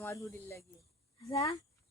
আমার হুডির লাগি। আচ্ছা।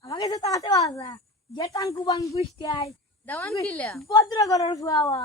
আমার কাছে তো আছে বাসা যে টাঙ্কু বাঙ্কু স্টাই দামান কিলা ভদ্র ঘরের ফুয়াওয়া।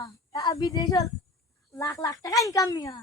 বিদেশত লাখ লাখ টাকা ইনকাম মিয়া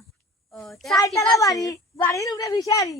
ও বাড়ি বাড়ির উপরে ভিসারি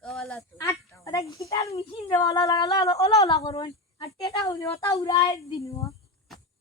কাওয়ালা তো। আর ওটা গিটার মেশিন দেওয়া ওলা ওলা ওলা ওলা করুন। আর টেকা হলে ওটা উড়ায় দিন।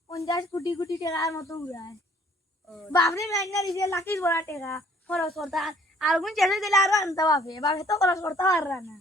পঞ্চাশ কোটি কোটি টাকার মতো উড়ায়। বাপরে মাইনা দিছে লাখিস বড় টেকা। খরচ করতে আর- আর কোন চেষ্টা দিলে আরও আনতে বাপে। বাপে তো খরচ করতে পাররা না।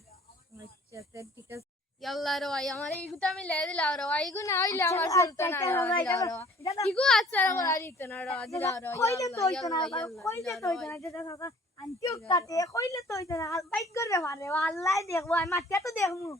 আচ্ছা ঠিক আছে। ইয়াল্লা রে ভাই আমার এই গুতা আমি লাই দিলা রে ভাই গো না হইলে আমার সুলতান আর দিলা এটা রে তো- এটা তো- ইগো আচ্ছা রে বলা দিত না রে দিলা রে কইলে তো হইতো না কইলে তো হইতো না যেটা সকা আনতি কাটে কইলে তো হইতো না বাইক করবে পারে আল্লাহ দেখব আমি মাথা তো দেখমু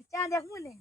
আচ্ছা দেখমু নে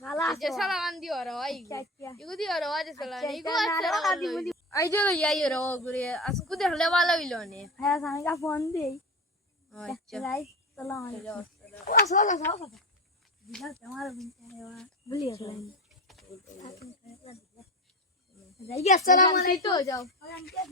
খালা যে সালা গান দিও রে ভাই ইগো দিও রে ভাই সালা ইগো এটা না রে, রে আদি বুদি। আই যে ইয়াই রে ও গুরে আজকু দেখলে ভালো হইল নে হ্যাঁ ফোন দেই আচ্ছা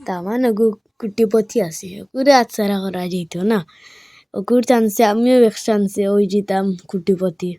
তামান ওগু কুটিপতি আছে ওগুরে আচ্ছারা করা যেত না ওগুর চান্সে আমিও এক চান্সে ওই যেতাম কুটিপতি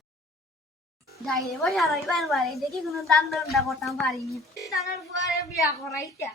দেখি কোনো দান দণ্ডা করতাম পারিনি দানের পরে বিয়া করাইতা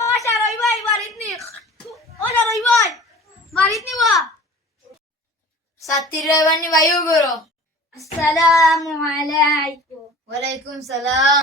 ও সারই ভাই বাড়িত করো আসসালামু আলাইকুম। ওয়ালাইকুম সালাম।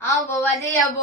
আও বাবা দে যাব।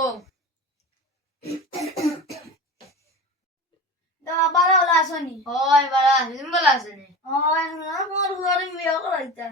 দাও বালা ওলা আসনি ওই বালা তুমি বলা আছে নে? ও এখন মোর ঘরে বিয়া করাইতা।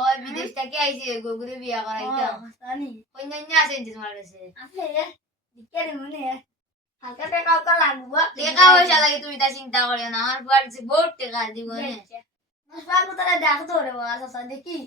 ওই বিদেশ থেকে আইছি গোগুরে বিয়া করাইতা। জানি। কইন জানি আছে নি তোমার কাছে? আছে। রে দিকে মনে। হালকা টাকা লাগবা। টাকা পয়সা লাগে তুমি তা চিন্তা করিও না। আমার বুয়ার বহুত টাকা দিব নে নসবা কো তারা ডাক ধরে বা আসা দেখি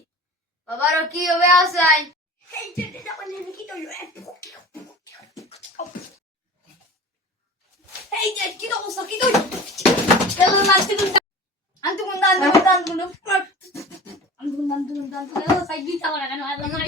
বাবার কি হবে আসাই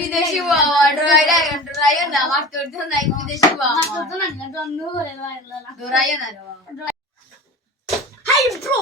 বিদেশি বাবা ডরাইরা ডরাইও না আমার তোর তো নাই বিদেশি বাবা আমার তো না ডরাইও না রে বাবা হাই ব্রো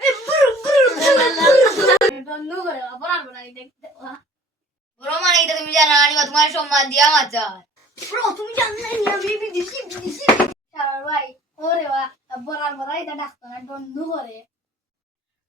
এ ব্রো ব্রো দন্ড করে বরাবর বনা দেখতে বড় মানে এটা তুমি জানো না তোমার সম্মান দিয়া মাচা ব্রো তুমি জানো না আমি বিদেশি বিদেশি ভাই ওরে বা বরাবর বড় এটা ডাক্তার দন্ড করে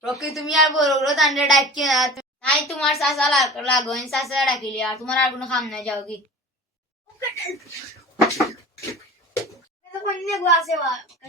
রকি তুমি আর বড় বড় তান্ডে ডাকি না। নাই তোমার সাসা লাগো সাসা ডাকিলি আর তোমার আর কোনো কাম নাই যাও কি। এটা গো আছে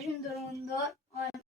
সুন্দর সুন্দর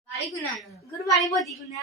বাড়ি কুনা গুরু বাড়ি বদি কুনা?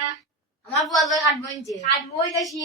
আমার বল তো কাটবো ইনছে কাট বই যাসি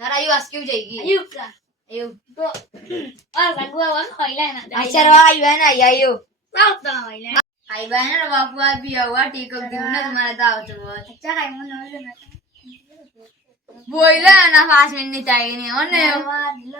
তারা ইউ আজকেও যাই কি আয়ুকা আইও তো আর লাগু আওয়াজ হইলা না আচ্ছা রে আইবা না আইও রাউত না হইলা আইবা না রে বাবু আর বিয়া হুয়া ঠিক হোক দিব না তোমার দাও তো আচ্ছা খাই মনে হইল না। বইলে না পাঁচ মিনিট আইনি অনে বাবা দিল।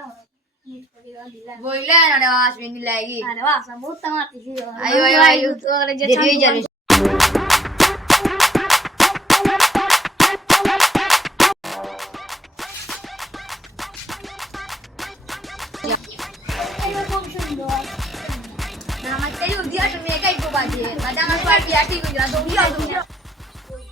না রে পাঁচ মিনিট লাগি আরে বাহ বহুত তামাতি ছিল আইও আইও আইও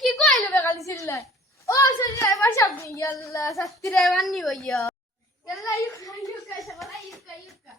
কি কইলো বেকালি ছিলাই ও সজি এবার সব নি ইয়াল্লা সাত্তির এবার নি হইয়া ইয়াল্লা ইউকা ইউকা সবাই ইউকা ইউকা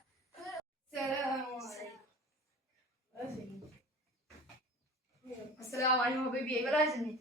আসসালামু আলাইকুম বেবি এবার আসেনি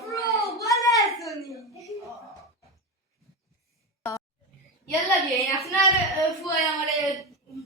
ব্রো বলে শুনি ইয়াল্লা বিয়ে আপনার ফুয়াই আমারে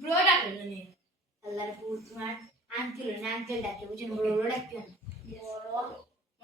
ব্রো ডাকলেন আল্লাহর ফুল তোমার আঙ্কেল না আঙ্কেল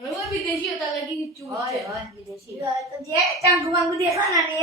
হয় বিদেশি হতা লাগি কিচ্ছু হয় হয় বিদেশি। তো যে চাঙ্গু মাঙ্গু দেখা না রে?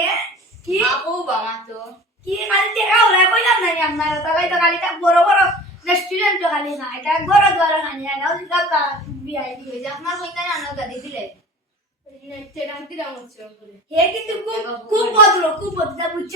কি? আপু বাবা তো। কি খালি দেখা ওরা কইলাম না রে আপনার তাই তো খালি তা বড় বড় রেস্টুরেন্ট খালি না এটা বড় বড় খালি না ওই কাকা বিআই ওই যে আপনার কইতা না না গাদি দিলে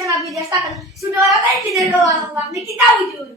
আপনি দেশটা ছোটবেলা তাই বিদেশ আপনি কি তা বুঝুন?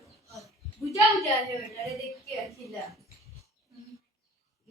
বুঝা বুঝা আছে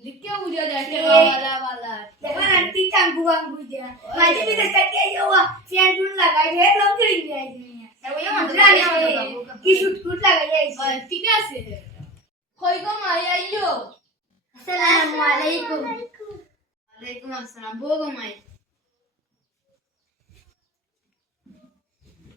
দেখকে বুঝা যায় এ- বালা বালা দেখেন আন্টি চাঙ্গু মাঙ্গু দিয়া মাঝে বিদেশ থেকে যাওয়া ফ্যান টুন লাগাই হে লং করে দিয়ে আমার তো কি শুট কুট লাগাই আইছে ঠিক আছে কই গো মাই আইও আসসালামু আলাইকুম ওয়ালাইকুম আসসালাম বগো মাই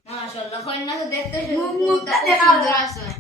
মাশাআল্লাহ কন্যা তো দেখতে মুখ মুখ দেখাও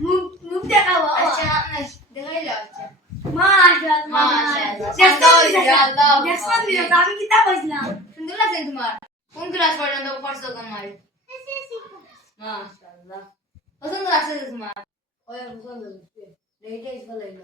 মুখ মুখ দেখাও আচ্ছা দেখাইলে আচ্ছা আমি কি তা কইছিলাম সুন্দর লাগছে তোমার? কোন ক্লাস পর্যন্ত পড়ছো তোমার? মাশাআল্লাহ। পছন্দ লাগছে তোমার? ওই পছন্দ হচ্ছে। দেখে ভালো লাগল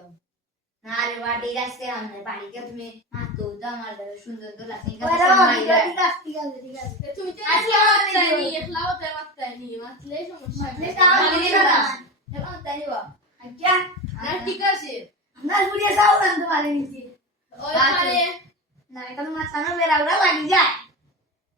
না রে বাড়ি গাছতে আমরা বাড়িকে তুমি মাতো তো আমার সুন্দর তো লাগছে। তুমি তো আচ্ছা, একলা আচ্ছা, মাত্রানি একলা হতে মাত্রানি মাতলে সমস্যা। মাতলে তাও দিবে না। এখন তাই বা আচ্ছা। না ঠিক আছে। আমরা ঘুরিয়ে যাও রান্ধতে পারে নিচে ওই পারে। না এখন মাথানো বেড়াউরা লাগি যায়।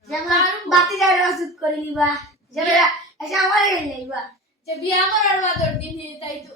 যেমন বাতি যায় সুদ করে নিবা। যেমন এসে আমার নিবা যে বিয়া করার বাদর দিন তাই তো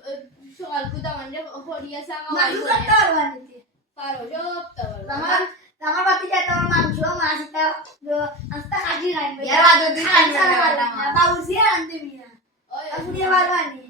সকাল কুদা মানে হরিয়া সাগা মাংস করতে পারবা নিতে পারো সব তো আমার আমার বাতি যায় তোমার মাংস মাছটা আস্তা কাটি রাখবে এর বাদে দিন রান্না করবা। বাবু সিয়া রান্ধতে মিয়া। আপনি পারবা নি।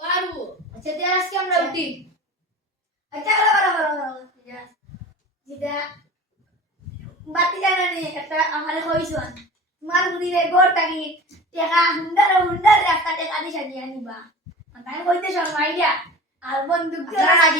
পারব। আচ্ছা দিয়ে আজকে আমরা উঠি আচ্ছা বলো বলো বলো বলো যেটা বাতি যায় না নি একটা আমার কইছো তোমার গুড়িরে গোর টাকি টেকা হুন্ডার হুন্ডার রাস্তা টেকা দিয়ে সাজিয়ে আনিবা। তাই কইতে শর্মাইয়া আর বন্দুক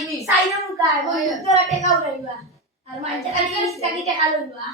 নি? সাইনো মুকায় বন্দুক ধরে টেকা উড়াইবা। আর মাইটা কালি কালি টেকা লইবা।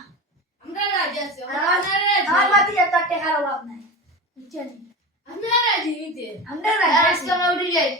আমরা রাজি আছি আমরা বাতি যায় টেকার অভাব নাই। বুঝছেন আমরা রাজি নিতে আমরা রাজি আজকে আমরা উঠি যাই।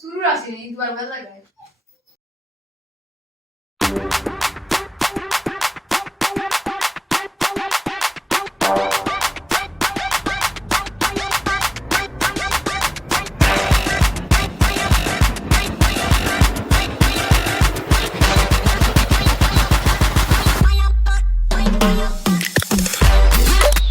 শুরু আছে দুবার বেলা লাগে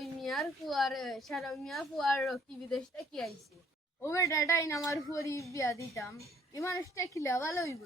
সারই মিয়ার ফুয়ার সারই মিয়া ফুয়ার রকি বিদেশ থেকে আইছে? ও বেটাটা ইন আমার ফুয়ারি বিয়া দিতাম। এই মানুষটা খিলা ভালো হইব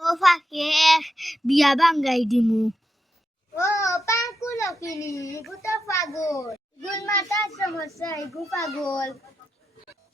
ও ফাঁকে বিয়া বাঙ্গাই দিমু। ও পাঙ্কু লকিনি ইগু তো পাগল। ইগুর মাথা সমস্যা ইগু পাগল।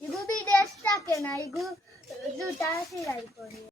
ইগু বিদেশ থাকে না ইগু জুতা সিলাই করে।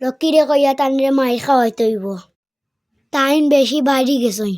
রকিরে কইয়া তানরে মাই খাওয়াই তৈব তাইন বেশি বাইরে গেছই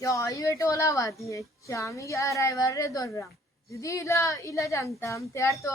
Ja, i vet alla vad ni আমি আর এবারে ধরলাম যদি ইলা ইলা জানতাম তার তো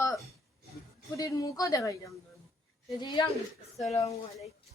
পুরীর মুখও দেখাইতাম না যদি আসসালামু আলাইকুম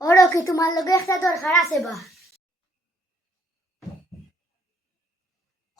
ও রকি তোমার লগে একটা দরকার আছে বা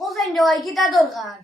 হোসেন জয় কি তা দরকার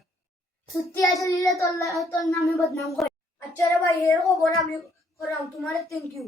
সত্যি আসলে তোর লা- তোর নামে বদনাম করে আচ্ছা রে ভাই এর খবর আমি করাম তোমার থ্যাংক ইউ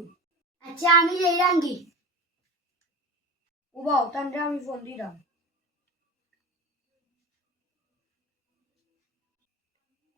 আচ্ছা আমি যাই রাঙ্গি। ও বাও তান্ডে আমি ফোন দিলাম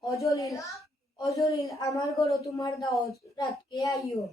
অজলিল অজলিল আমার ঘরে তোমার দাওয়াত রাতকে আইও।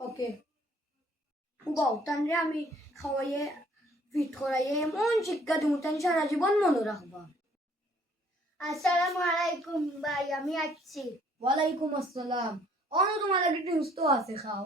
ওকে। ও বাও তান্ডে আমি খাওয়াইয়ে ফিট করাইয়ে এমন শিক্ষা দিব তান সারা জীবন মনে রাখবা। আসসালামু আলাইকুম ভাই আমি আছি। ওয়ালাইকুম আসসালাম। অন্য তোমার গ্রিটিংস তো আছে খাও।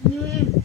Mm-hmm.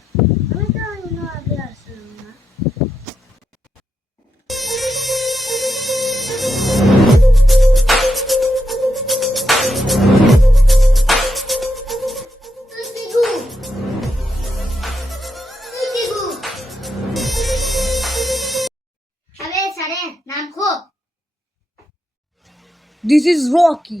দিস ইজ রকি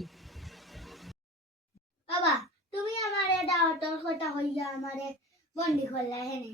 বাবা তুমি আমারে দাওয়াতর কথা হইয়া আমারে বন্দি করলা হেনে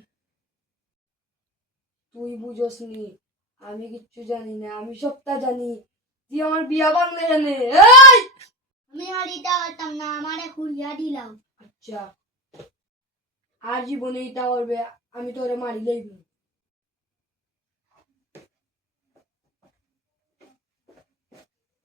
তুই বুঝোস নি আমি কিচ্ছু জানি না আমি সবটা জানি। তুই আমার বিয়া ভাঙলে জানে এই! আমি হারি দাওয়াতাম না আমারে খুলিয়া দিলাম আচ্ছা আর জীবনে এটা করবে আমি তোরে মারি লইব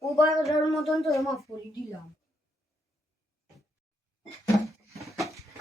ও বারোটার মতন তোরে মাফ করে দিলাম।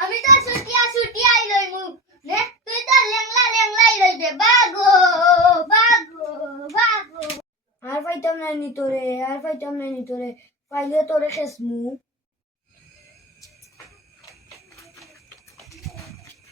আমি তো ছুটিয়া ছুটিয়া আইলই মু নে তুই তো লেংলা লেংলাই লই দে বাগো বাগো বাগো আর পাইতাম নাই নি তোরে আর পাইতাম নাই নি তোরে। পাইলে তোরে খেসমু।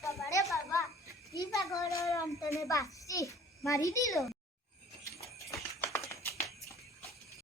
বাবারে বাবা কি পাগলের অন্তনে বাসছি মারি দিল।